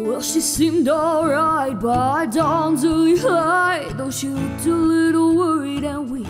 Well, she seemed alright by dawn's early light, though she looked a little worried and weak.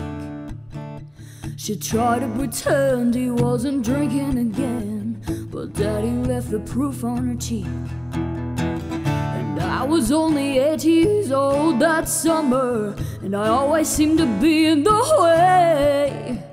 She tried to pretend he wasn't drinking again, but Daddy left the proof on her cheek. And I was only eight years old that summer, and I always seemed to be in the way.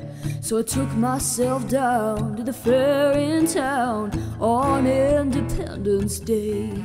So I took myself down to the fair in town on Independence Day.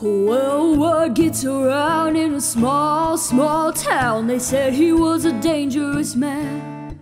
Well, word gets around in a small, small town. They said he was a dangerous man.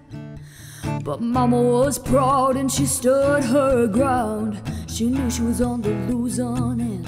But Mama was proud and she stood her ground. She knew she was on the losing end.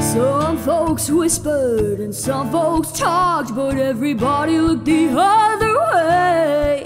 Some folks whispered and some folks talked, but everybody looked the other way.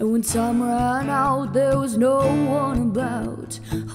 And when time ran out, there was no one about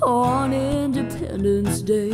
on Independence Day.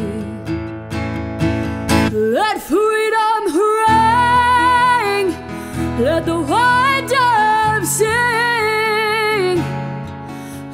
Let freedom ring, let the white dove sing,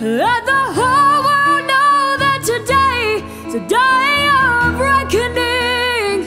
let the whole world know that today is a day of reckoning.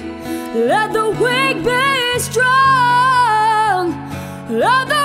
Let the weak be strong, let the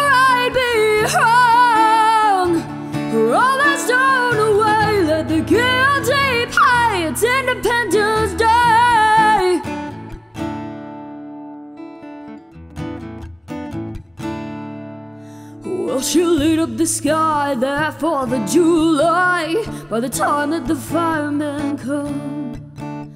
Well, she lit up the sky there Fourth of July. By the time that the firemen come,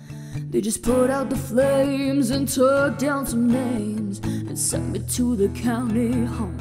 they just put out the flames and took down some names and sent me to the county home.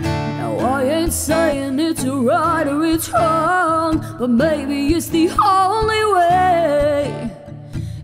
Now I ain't saying it's right or it's wrong, but maybe it's the only way.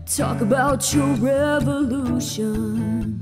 Talk about your revolution.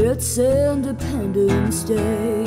It's Independence Day.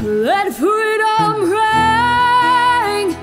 Let freedom ring.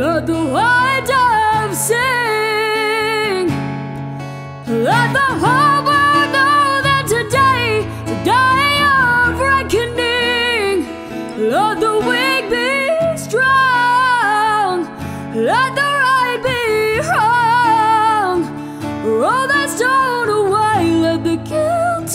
Let the white dove sing. Let the whole world know that today a day of reckoning. Let the weak be strong. Let the right be wrong. Roll that stone the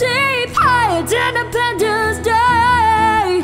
guilty pay. It's Independence Day.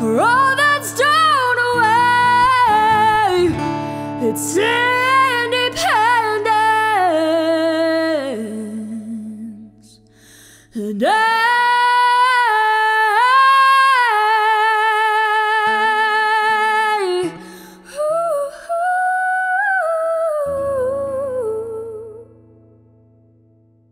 Roll that stone away. It's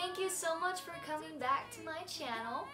thank you so much for coming back to my channel.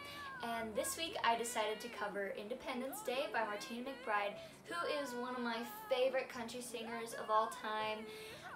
And this week I decided to cover Independence Day by Martina McBride, who is one of my favorite country singers of all time.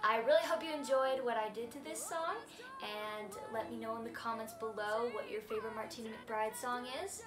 I really hope you enjoyed what I did to this song, and let me know in the comments below what your favorite Martina McBride song is.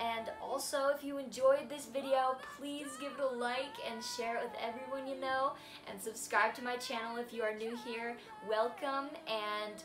And also, if you enjoyed this video, please give it a like and share it with everyone you know. And subscribe to my channel if you are new here. Welcome. And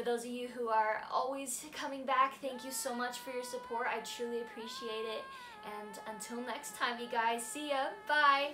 for those of you who are always coming back, thank you so much for your support. I truly appreciate it. And until next time, you guys, see ya. Bye.